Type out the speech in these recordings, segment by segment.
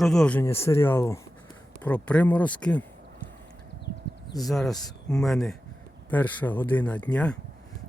Продовження серіалу про приморозки. Зараз у мене перша година дня.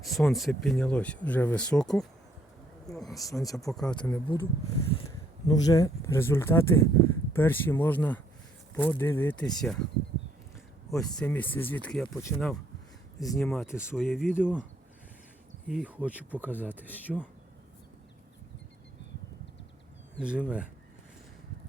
Сонце піднялось вже високо. Сонця показати не буду. Ну вже результати перші можна подивитися. Ось це місце, звідки я починав знімати своє відео. І хочу показати, що живе.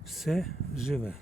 Все живе.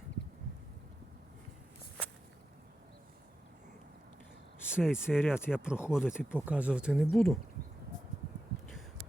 Цей цей ряд я проходити показувати не буду.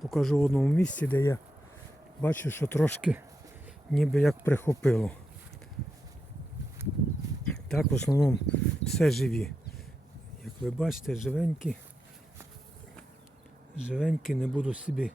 Покажу в одному місці, де я бачу, що трошки ніби як прихопило. Так в основному все живі. Як ви бачите, живенькі. Живенькі не буду собі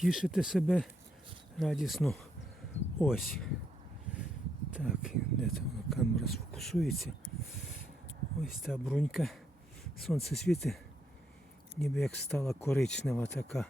тішити себе радісно. Ось. Так, де там камера сфокусується. Ось та брунька. Сонце світить, ніби як стала коричнева така.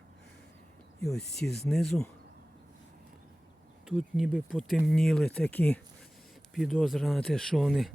І ось ці знизу. Тут ніби потемніли такі підозра на те, що вони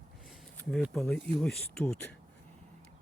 випали. І ось тут.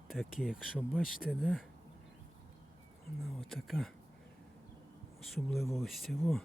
Такі, якщо бачите, да? Вона отака. Особливо ось цього,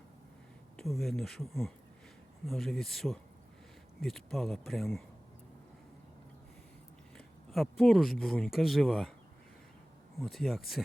то видно, що о, вона вже відсо, відпала прямо. А поруч брунька жива. От як це?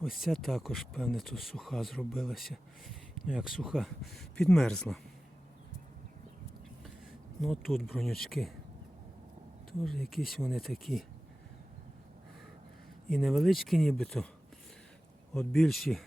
Ось ця також, певне, тут суха зробилася. Ну як суха, підмерзла. Ну тут брунючки. Теж якісь вони такі. І невеличкі нібито. От більші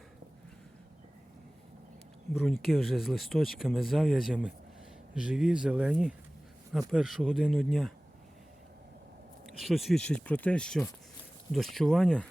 бруньки вже з листочками, зав'язями. Живі, зелені на першу годину дня. Що свідчить про те, що дощування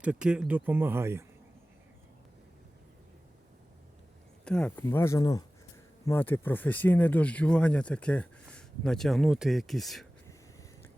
таки допомагає. Так, бажано мати професійне дощування, таке натягнути якісь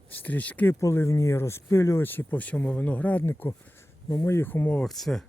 стрічки поливні, розпилювачі по всьому винограднику. Ну, в моїх умовах це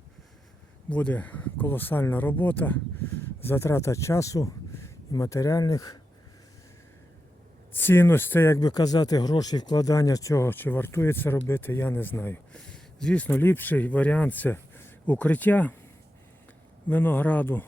буде колосальна робота, затрата часу і матеріальних цінностей, як би казати, грошей вкладання цього, чи вартує це робити, я не знаю. Звісно, ліпший варіант це укриття винограду.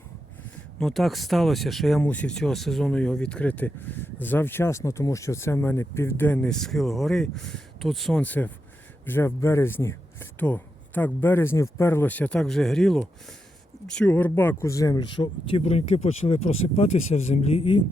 Ну так сталося, що я мусив цього сезону його відкрити завчасно, тому що це в мене південний схил гори. Тут сонце вже в березні, то так в березні вперлося, так вже гріло цю горбаку землю, що ті бруньки почали просипатися в землі і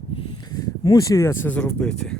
мусив я це зробити.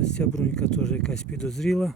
Ось ця брунька теж якась підозріла.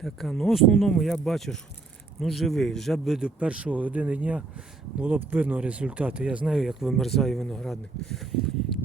Така, ну в основному я бачу, що ну, живий. Вже би до першої години дня було б видно результати. Я знаю, як вимерзає виноградник.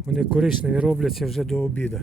Вони коричневі робляться вже до обіду.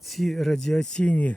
Ці радіаційні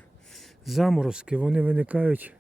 заморозки вони виникають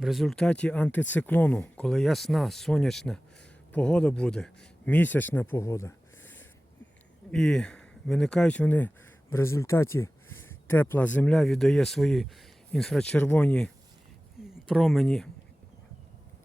в результаті антициклону, коли ясна сонячна погода буде, місячна погода. І виникають вони в результаті тепла земля віддає свої інфрачервоні промені,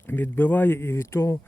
відбиває і від того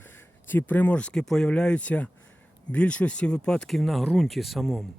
ці приморозки появляються в більшості випадків на ґрунті самому.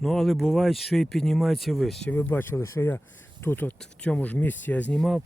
Ну, але бувають, що і піднімаються вище. Ви бачили, що я тут, от в цьому ж місці я знімав.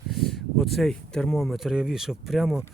Оцей термометр я вішав прямо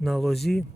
на лозі.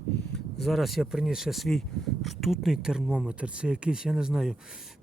Зараз я приніс ще свій ртутний термометр. Це якийсь, я не знаю,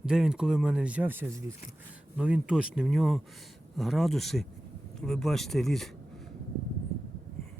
де він коли в мене взявся звідки. Ну він точний, в нього градуси, ви бачите, від,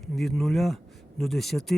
від 0 до 10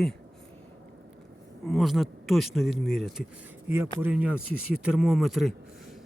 можна точно відміряти. Я порівняв ці всі термометри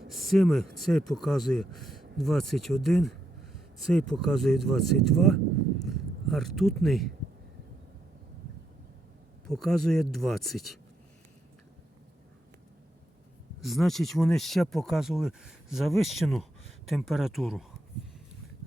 з цими. Цей показує 21, цей показує 22, а ртутний показує 20. Значить, вони ще показували завищену температуру.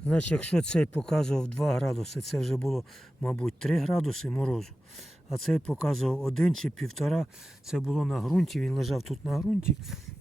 Значить, якщо цей показував 2 градуси, це вже було, мабуть, 3 градуси морозу. А цей показував 1 чи 1,5, це було на ґрунті, він лежав тут на ґрунті,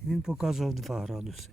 він показував 2 градуси.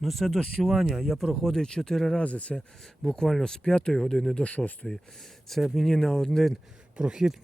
Ну це дощування. Я проходив 4 рази. Це буквально з 5 години до 6. Це мені на один прохід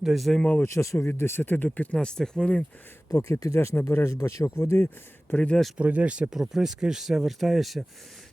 десь займало часу від 10 до 15 хвилин, поки підеш, набереш бачок води, прийдеш, пройдешся, проприскаєшся, вертаєшся.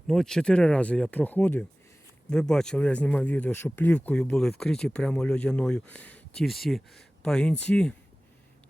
Ну от 4 рази я проходив. Ви бачили, я знімав відео, що плівкою були вкриті прямо льодяною ті всі пагінці.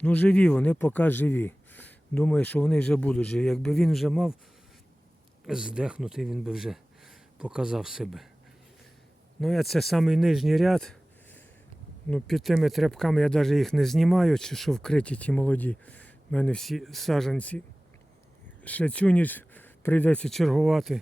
Ну, живі, вони поки живі. Думаю, що вони вже будуть живі. Якби він вже мав здехнути, він би вже показав себе. Ну, я це самий нижній ряд. Ну, під тими тряпками я навіть їх не знімаю, чи що вкриті ті молоді. У мене всі саджанці. Ще цю ніч прийдеться чергувати,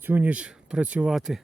цю ніч працювати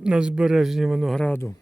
на збереженні винограду.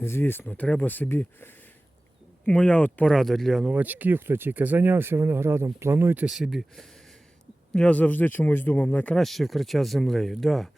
Звісно, треба собі. Моя от порада для новачків, хто тільки зайнявся виноградом, плануйте собі. Я завжди чомусь думав, найкраще вкриття землею. Да,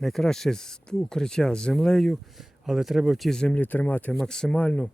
найкраще укриття землею, але треба в тій землі тримати максимально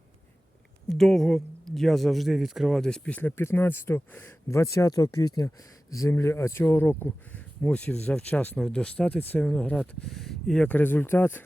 довго. Я завжди відкривав десь після 15-20 квітня землі, а цього року мусив завчасно достати цей виноград. І як результат,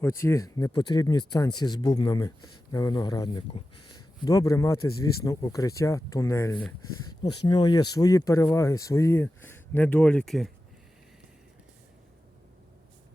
оці непотрібні танці з бубнами на винограднику. Добре мати, звісно, укриття тунельне. Ну, в нього є свої переваги, свої недоліки.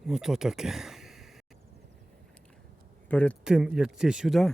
Ну то таке. Перед тим, як йти сюди,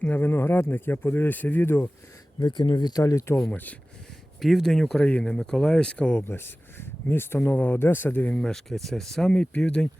на виноградник, я подивився відео, викинув Віталій Толмач. Південь України, Миколаївська область, місто Нова Одеса, де він мешкає, це самий південь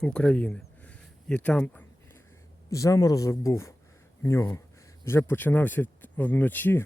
України. І там заморозок був в нього. Вже починався вночі,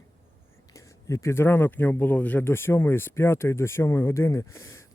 і під ранок в нього було вже до 7, з 5 до 7 години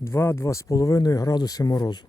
2-2,5 градуси морозу.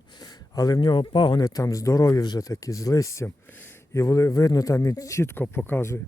Але в нього пагони там здорові вже такі, з листям. І видно, там він чітко показує.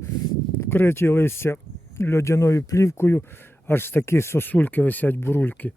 Вкриті листя льодяною плівкою, аж такі сосульки висять бурульки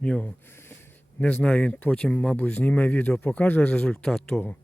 в нього. Не знаю, він потім, мабуть, зніме відео, покаже результат того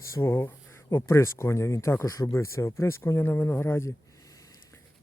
свого оприскування. Він також робив це оприскування на винограді.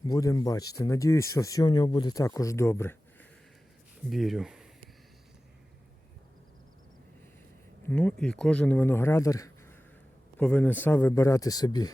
Будемо бачити. Надіюсь, що все у нього буде також добре. Вірю. Ну і кожен виноградар повинен сам вибирати собі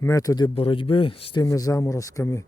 методи боротьби з тими заморозками,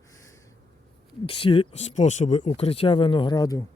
всі способи укриття винограду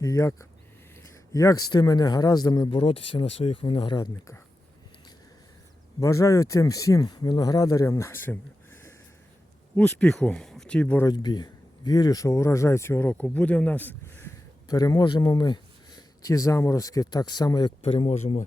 і як, як з тими негараздами боротися на своїх виноградниках. Бажаю тим всім виноградарям нашим успіху в тій боротьбі. Вірю, що урожай цього року буде в нас. Переможемо ми ті заморозки, так само, як переможемо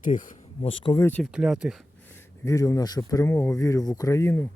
тих московитів клятих. Вірю в нашу перемогу, вірю в Україну.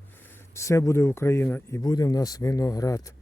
Все буде Україна і буде в нас виноград.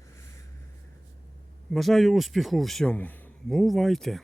Бажаю успіху у всьому. Бувайте!